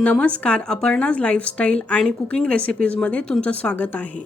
नमस्कार अपर्णाज लाईफस्टाईल आणि कुकिंग रेसिपीजमध्ये तुमचं स्वागत आहे.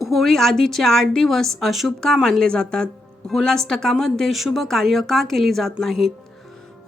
होळी आधीचे आठ दिवस अशुभ का मानले जातात? होलाष्टकामध्ये शुभ कार्य का केली जात नाहीत?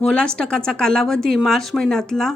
होलाष्टकाचा कालावधी मार्च महिन्यातला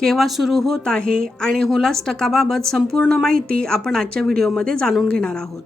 केव्हा सुरू होत आहे आणि होलाष्टकाबाबत संपूर्ण माहिती आपण आजच्या व्हिडिओमध्ये जाणून घेणार आहोत.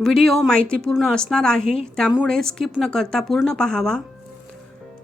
व्हिडिओ माहितीपूर्ण असणार आहे त्यामुळे स्किप न करता पूर्ण पाहावा.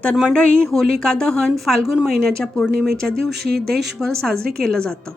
तर मंडळी होलिका दहन फाल्गुन महिन्याच्या पौर्णिमेच्या दिवशी देशभर साजरी केलं जातं.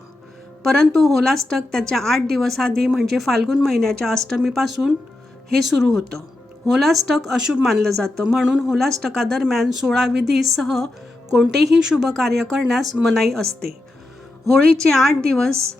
परंतु होलाष्टक त्याच्या आठ दिवस आधी म्हणजे फाल्गुन महिन्याच्या अष्टमीपासून हे सुरू होतं. होलाष्टक अशुभ मानलं जातं. म्हणून होलाष्टकादरम्यान सोळा विधीसह कोणतेही शुभ कार्य करण्यास मनाई असते. होळीचे आठ दिवस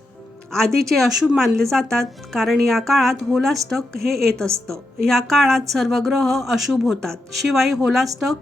आधीचे अशुभ मानले जातात कारण या काळात होलाष्टक हे येत असतं. या काळात सर्व ग्रह अशुभ होतात. शिवाय होलाष्टक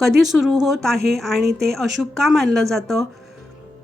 कधी सुरू होत आहे आणि ते अशुभ का मानलं जातं?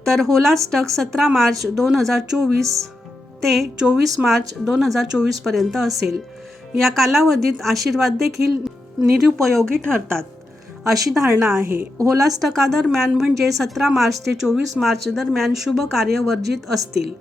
तर होलास्टक सतरा मार्च दोन हजार चोवीस ते चोवीस मार्च दोन हजार चोवीसपर्यंत असेल. या कालावधीत आशीर्वाद देखील निरुपयोगी ठरतात अशी धारणा आहे. होलाष्टकादरम्यान म्हणजे सतरा मार्च ते चोवीस मार्च दरम्यान शुभ कार्य वर्जित असतील.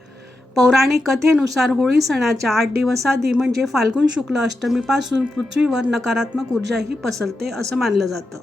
पौराणिक कथेनुसार होळी सणाच्या आठ दिवस आधी म्हणजे फाल्गुन शुक्ल अष्टमीपासून पृथ्वीवर नकारात्मक ऊर्जाही पसरते असं मानलं जातं.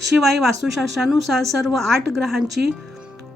शिवाय वास्तुशास्त्रानुसार सर्व आठ ग्रहांची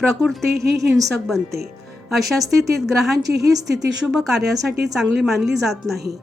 प्रकृती ही हिंसक बनते. अशा स्थितीत ग्रहांची ही स्थिती शुभ कार्यासाठी चांगली मानली जात नाही.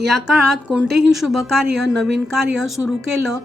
या काळात कोणतेही शुभ कार्य नवीन कार्य सुरू केलं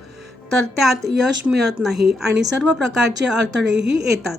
तर त्यात यश मिळत नाही आणि सर्व प्रकारचे अडथळेही येतात.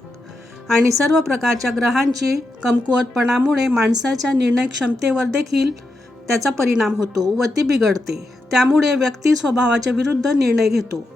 आणि सर्व प्रकारच्या ग्रहांची कमकुवतपणामुळे माणसाच्या निर्णय क्षमतेवर देखील त्याचा परिणाम होतो व ती बिघडते. त्यामुळे व्यक्ती स्वभावाच्या विरुद्ध निर्णय घेतो.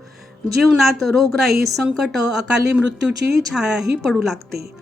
जीवनात रोगराई संकट अकाली मृत्यूची छायाही पडू लागते.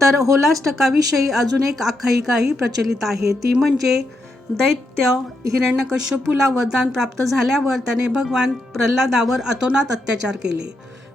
तर होलाष्टकाविषयी अजून एक आख्यायिकाही प्रचलित आहे. ती म्हणजे दैत्य हिरण्यकश्यपूला वरदान प्राप्त झाल्यावर त्याने भगवान प्रल्हादावर अतोनात अत्याचार केले.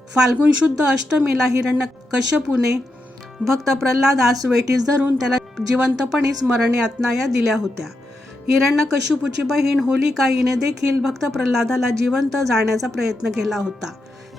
फाल्गुन शुद्ध अष्टमीला हिरण्यकश्यपूने भक्त प्रल्हादास वेठीस धरून त्याला जिवंतपणेच मरणयातना या दिल्या होत्या. हिरण्यकश्यपूची बहीण होलिका हिने देखील भक्त प्रल्हादाला जिवंत जाण्याचा प्रयत्न केला होता.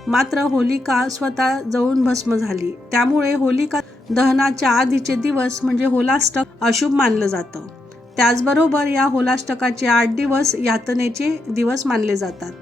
मात्र होलिका स्वतः जळून भस्म झाली. त्यामुळे होलिका दहनाच्या आधीचे दिवस म्हणजे होलाष्टक अशुभ मानलं जातं. त्याचबरोबर या होलाष्टकाचे आठ दिवस यातनेचे दिवस मानले जातात.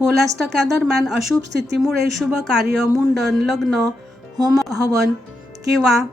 होलाष्टकादरम्यान अशुभ स्थितीमुळे शुभ कार्य मुंडन लग्न होम हवन किंवा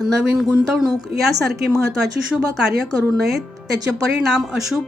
नवीन गुंतवणूक यासारखे महत्त्वाची शुभ कार्य करू नयेत त्याचे परिणाम अशुभ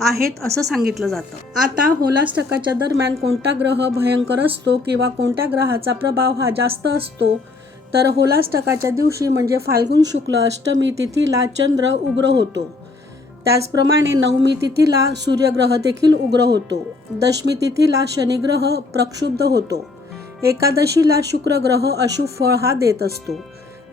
आहेत असं सांगितलं जातं. आता होलाष्टकाच्या दरम्यान कोणता ग्रह भयंकर असतो किंवा कोणत्या ग्रहाचा प्रभाव हा जास्त असतो? तर होलाष्टकाच्या दिवशी म्हणजे फाल्गुन शुक्ल अष्टमी तिथीला चंद्र उग्र होतो. त्याचप्रमाणे नवमी तिथीला सूर्यग्रह देखील उग्र होतो. दशमी तिथीला शनिग्रह प्रक्षुब्ध होतो. एकादशीला शुक्रग्रह अशुभ फळ हा देत असतो.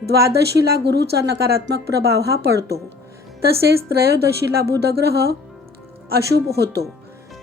द्वादशीला गुरुचा नकारात्मक प्रभाव हा पडतो. तसेच त्रयोदशीला बुधग्रह अशुभ होतो.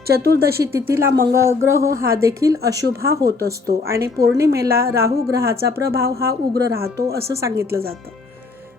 चतुर्दशी तिथीला मंगळ ग्रह हा देखील अशुभ हा होत असतो आणि पौर्णिमेला राहू ग्रहाचा प्रभाव हा उग्र राहतो असं सांगितलं जातं.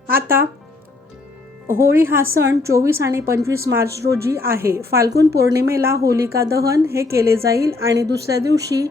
आता होळी हा सण चोवीस आणि पंचवीस मार्च रोजी आहे. फाल्गुन पौर्णिमेला होलिका दहन हे केले जाईल आणि दुसऱ्या दिवशी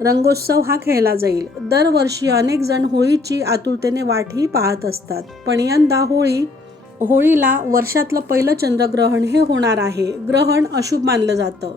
रंगोत्सव हा खेळला जाईल. दरवर्षी अनेक जण होळीची आतुरतेने वाटही पाहत असतात. पण यंदा होळी होळीला वर्षातलं पहिलं चंद्रग्रहण हे होणार आहे. ग्रहण अशुभ मानलं जातं.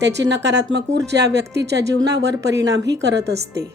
त्याची नकारात्मक ऊर्जा व्यक्तीच्या जीवनावर परिणामही करत असते.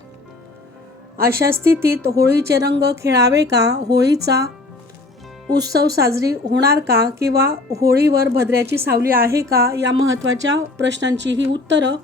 अशा स्थितीत होळीचे रंग खेळावे का? होळीचा उत्सव साजरी होणार का? किंवा होळीवर भद्र्याची सावली आहे का? या महत्त्वाच्या प्रश्नांची ही उत्तरं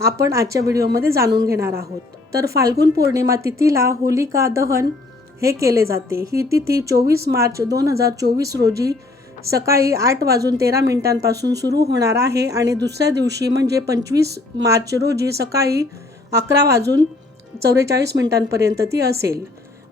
आपण आजच्या व्हिडिओमध्ये जाणून घेणार आहोत. तर फाल्गुन पौर्णिमा तिथीला होलिका दहन हे केले जाते. ही तिथी चोवीस मार्च दोन हजार चोवीस रोजी सकाळी आठ वाजून तेरा मिनिटांपासून सुरू होणार आहे आणि दुसऱ्या दिवशी म्हणजे पंचवीस मार्च रोजी सकाळी अकरा वाजून चौवेचाळीस मिनिटांपर्यंत ती असेल.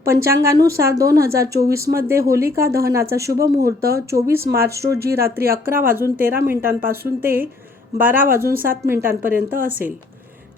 पंचांगानुसार दोन हजार चोवीसमध्ये होलिका दहनाचा शुभ मुहूर्त चोवीस मार्च रोजी रात्री अकरा वाजून तेरा मिनिटांपासून ते बारा वाजून सात मिनिटांपर्यंत असेल.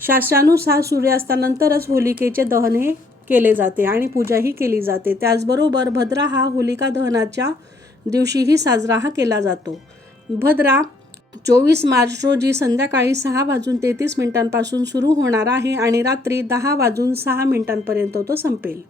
शास्त्रानुसार सूर्यास्तानंतरच होलिकेचे दहन हे केले जाते आणि पूजाही केली जाते. त्याचबरोबर भद्रा हा होलिका दहनाच्या दिवशीही साजरा हा केला जातो. भद्रा चोवीस मार्च रोजी संध्याकाळी सहा वाजून तेहतीस मिनिटांपासून सुरू होणार आहे आणि रात्री दहा वाजून सहा मिनिटांपर्यंत तो संपेल.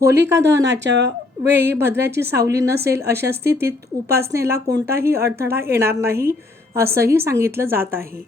होलिका दहनाच्या वेळी भद्राची सावली नसेल अशा स्थितीत उपासनेला कोणताही अडथळा येणार नाही असंही सांगितलं जात आहे.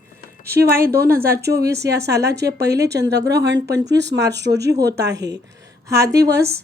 शिवाय दोन हजार चोवीस या सालाचे पहिले चंद्रग्रहण पंचवीस मार्च रोजी होत आहे. हा दिवस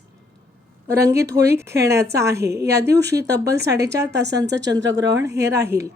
रंगीत होळी खेळण्याचा आहे. या दिवशी तब्बल साडेचार तासांचं चंद्रग्रहण हे राहील.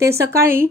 ते सकाळी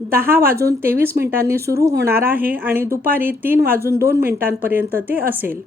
दहा वाजून तेवीस मिनिटांनी सुरू होणार आहे आणि दुपारी तीन वाजून दोन मिनिटांपर्यंत ते असेल.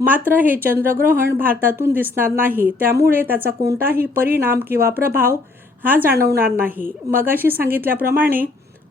मात्र हे चंद्रग्रहण भारतातून दिसणार नाही. त्यामुळे त्याचा कोणताही परिणाम किंवा प्रभाव हा जाणवणार नाही. मगाशी सांगितल्याप्रमाणे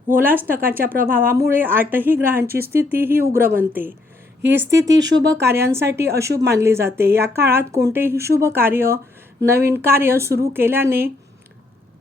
होलास्तकाच्या प्रभावामुळे आठही ग्रहांची स्थिती ही उग्र बनते. ही स्थिती शुभ कार्यांसाठी अशुभ मानली जाते. या काळात कोणतेही शुभ कार्य नवीन कार्य सुरू केल्याने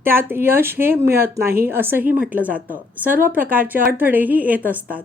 त्यात यश हे मिळत नाही असंही म्हटलं जातं. सर्व प्रकारचे अडथळेही येत असतात.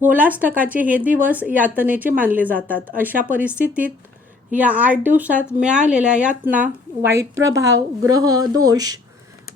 होलाष्टकाचे हे दिवस यातनेचे मानले जातात. अशा परिस्थितीत या आठ दिवसात मिळालेल्या यातना वाईट प्रभाव ग्रह दोष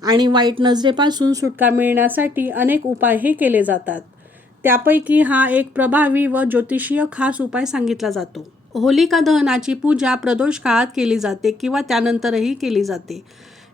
आणि वाईट नजरेपासून सुटका मिळण्यासाठी अनेक उपाय हे केले जातात. त्यापैकी हा एक प्रभावी व ज्योतिषीय खास उपाय सांगितला जातो. होलिका दहनाची पूजा प्रदोष काळात केली जाते किंवा त्यानंतरही केली जाते.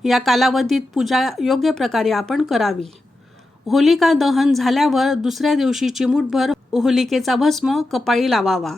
या कालावधीत पूजा योग्य प्रकारे आपण करावी. होलिका दहन झाल्यावर दुसऱ्या दिवशी चिमूटभर होलिकेचा भस्म कपाळी लावावा.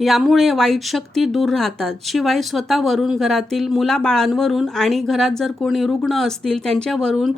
यामुळे वाईट शक्ती दूर राहतात. शिवाय स्वतःवरून घरातील मुलाबाळांवरून आणि घरात जर कोणी रुग्ण असतील त्यांच्यावरून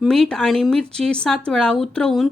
मीठ आणि मिरची सात वेळा उतरवून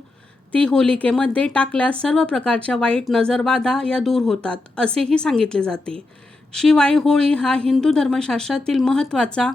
ती होलिकेमध्ये टाकल्यास सर्व प्रकारच्या वाईट नजरबाधा या दूर होतात असेही सांगितले जाते. शिवाय होळी हा हिंदू धर्मशास्त्रातील महत्त्वाचा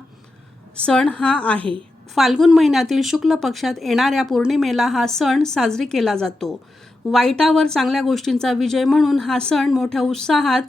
सण हा आहे. फाल्गुन महिन्यातील शुक्ल पक्षात येणाऱ्या पौर्णिमेला हा सण साजरी केला जातो. वाईटावर चांगल्या गोष्टींचा विजय म्हणून हा सण मोठ्या उत्साहात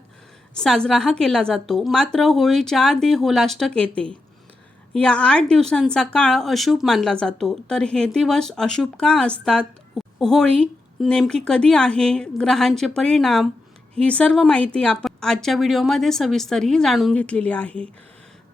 साजरा हा केला जातो. मात्र होळीच्या आधी होलाष्टक येते. या आठ दिवसांचा काळ अशुभ मानला जातो. तर हे दिवस अशुभ का असतात? होळी नेमकी कधी आहे? ग्रहांचे परिणाम? ही सर्व माहिती आपण आजच्या व्हिडिओमध्ये सविस्तरही जाणून घेतलेली आहे.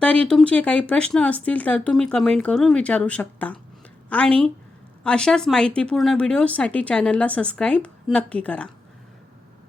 तरी तुमचे काही प्रश्न असतील तर तुम्ही कमेंट करून विचारू शकता. आणि अशाच माहितीपूर्ण व्हिडिओजसाठी चॅनलला सबस्क्राईब नक्की करा.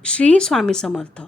श्री स्वामी समर्थ.